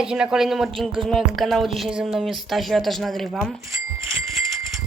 witajcie na kolejnym odcinku z mojego kanału. Dzisiaj ze mną jest Stasiu, ja też nagrywam.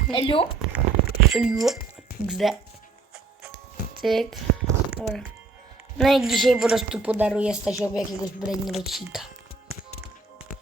Elu? Liu, XD. Cyk. Dobra. No i dzisiaj po prostu podaruję Stasiowi jakiegoś brainrocika.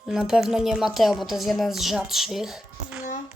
Na pewno nie Mateo, bo to jest jeden z rzadszych. No.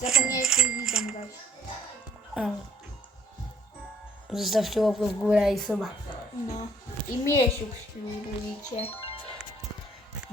Zapomniałeś tym widzom dać. Zostawcie łapkę w górę i suba. No. I mnie subskrybujcie.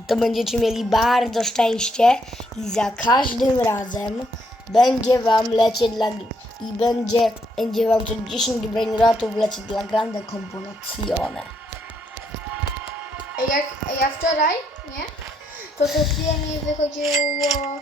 To będziecie mieli bardzo szczęście i za każdym razem będzie wam lecieć dla i będzie, będzie wam co 10 brainrotów lecieć dla Grande Componazione. Jak ja wczoraj, nie? To co mi wychodziło...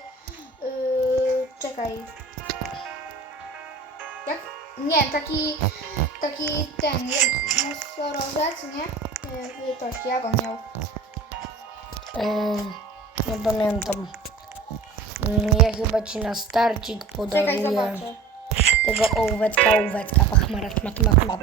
Yy, czekaj. Jak? Nie, taki... Taki ten... Nosorożec, nie? Yy, jak on miał? Yy, nie pamiętam. Yy, Ja chyba ci na starcik Czekaj, podaruję zobaczę. tego ołóweczka, ołóweczka, pachmarat, mat, mat, mat.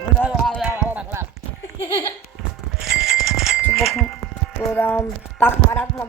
Podam pachmarat, mat,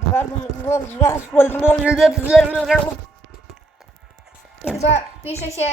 Chyba pisze się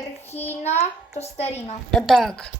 Rhino, to Sterino. No tak.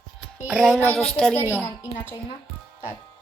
I Reino Reino. Inaczej, no. Tak.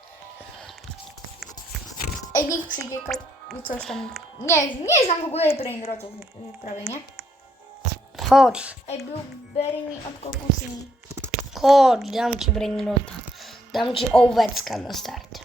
Ej, niech przyjdzie ko- coś tam. Nie, nie znam w ogóle y, prawie, nie? Chodź, Ej, blueberry mi od kokusini. chodź, dam ci brainrota. Dam ci ołóweczka na start.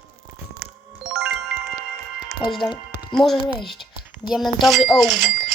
Chodź, dam. Możesz wejść. Diamentowy ołówek.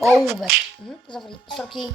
Ołówek. Mhm, zawrij. Soki.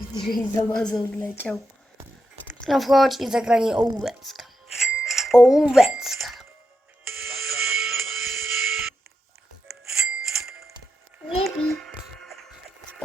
Drzwi za bazą odleciał. No wchodź i zagranie ołówecka. Ołówecka.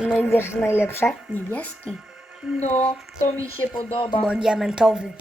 No i wiesz najlepsze? Niebieski. No, to mi się podoba. Bo diamentowy.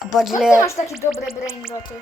A Skąd patrz ty ile masz takie dobre brainroty?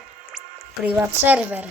private serwer.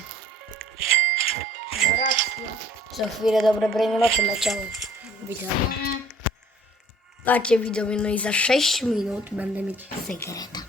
Racja. Co chwilę dobre brainroty leciały. Witam. Patrzcie widzowie, no i za 6 minut będę mieć sekreta.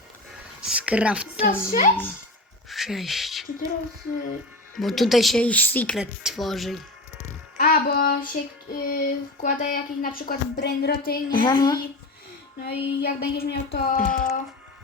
Z craftem. Za sześć? 6. Czy teraz... Y... Bo tutaj się już secret tworzy. A, bo się y, wkłada jakieś na przykład brainroty, nie? Mhm. I, no i jak będziesz miał to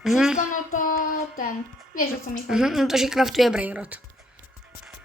wszystko, no to ten. Wiesz o co mi chodzi. Mhm, no to się kraftuje brainrot.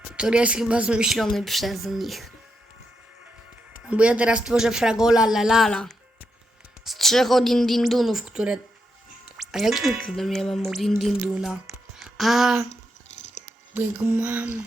Który jest chyba zmyślony przez nich. Bo ja teraz tworzę fragola lalala. Z trzech odindindunów, które... A jakim cudem ja mam odindinduna? A, bo ja go mam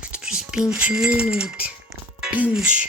jeszcze przez 5 minut. 5.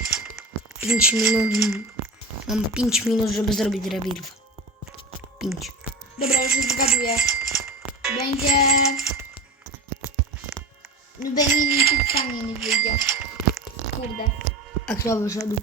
5 minut. Mam 5 minut, żeby zrobić rewirw. 5. Dobra, już zgaduję. Będzie... Benini pizzami mi wyjdzie. Kurde. A kto wyszedł?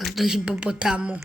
A kto hipopotamu?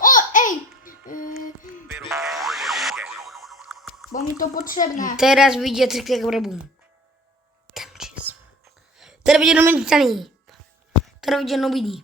O, ej! Y, bo mi to potrzebne. Teraz wyjdzie jak bum. Tam gdzie jest. Teraz będzie Nomentani. Teraz będzie Nobidi.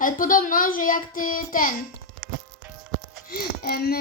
Ale podobno, że jak ty ten em,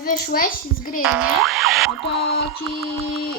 wyszłeś z gry, nie? No to ci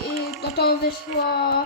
y, no to wyszło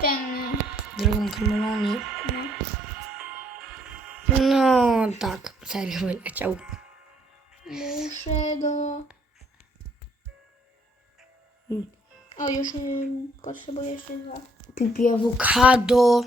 ten Drogą Kamuloni. No tak, serio wyleciał. muszę do o już y, potrzebuję jeszcze dwa. Pipi awokado.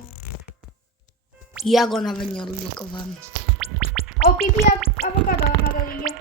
Ja go nawet nie odblokowałem. O pipi a- awokado nadal idzie.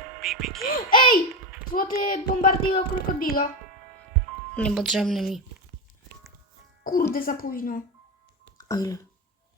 Ej! Złoty bombardilo krokodilo. Niepotrzebny mi. Kurde za późno. O ile?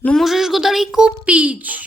No możesz go dalej kupić.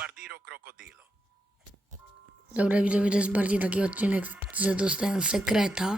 Dobra, widzowie, to jest bardziej taki odcinek, że dostałem sekreta.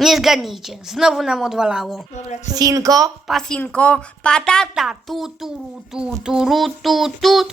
Nie zgadnijcie, znowu nam odwalało. Dobra, co? Cinco, pasinko, patata, tu tu tu tu ru, tu tu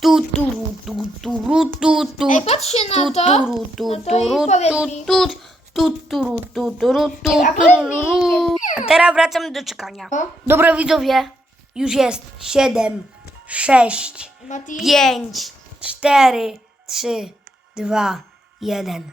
tu tu ru, tu tu ru, tu tu Ej, patrzcie na tu to, tu ru, tu no to tu i ru, powiedz tu mi. tu tu tu ru, tu tu ru, tu Ej, a tu powiedz ru, mi, ru. A teraz wracam do czekania. O. Dobra widzowie, już jest 7, 6, Mati? 5, 4, 3, 2, 1.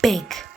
Pyk.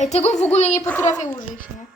Ej, tego w ogóle nie potrafię użyć, no.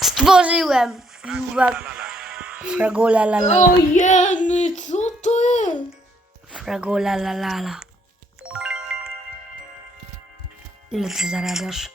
Stworzyłem. Uwaga. Fragola la la. la. jeny, co to jest? Fragola la la la. Ile ty zarabiasz?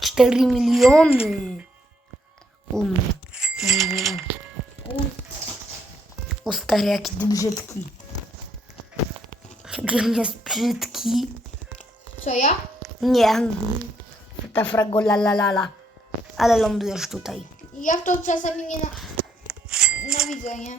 4 miliony. U mnie. O stary, jaki ty brzydki. Jaki jest brzydki. Co ja? Nie. Ta fragola la la la. Ale lądujesz tutaj. Ja w to czasami nie na... nienawidzę, nie?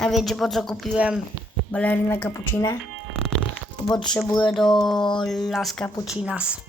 A wiecie po co kupiłem balerynę cappuccinę? Bo potrzebuję do las cappuccinas.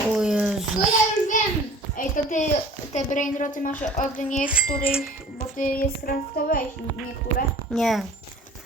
O Jezu. No ja już wiem. Ej, to ty te brainroty masz od niektórych, bo ty je skraftowałeś niektóre. Nie.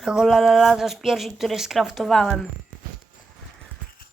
Tego la la la to jest pierwszy, który skraftowałem.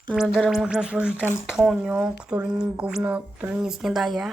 No teraz można stworzyć ten Tonio, który gówno, który nic nie daje.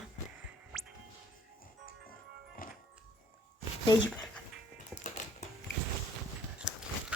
Idź.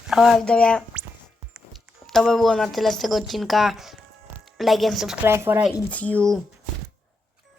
Dobra, widzowie. To by było na tyle z tego odcinka. Like and subscribe for you.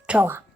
Czoła.